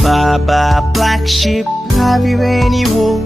Baba, black sheep, have you any wool?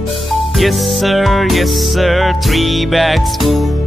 Yes, sir, yes, sir, three bags full.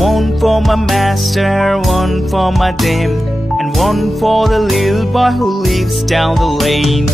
One for my master, one for my dame, one for the little boy who lives down the lane.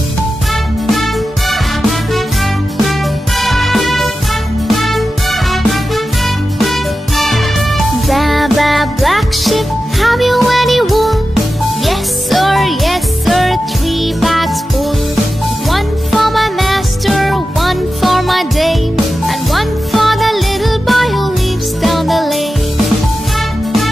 Baba, black sheep, have you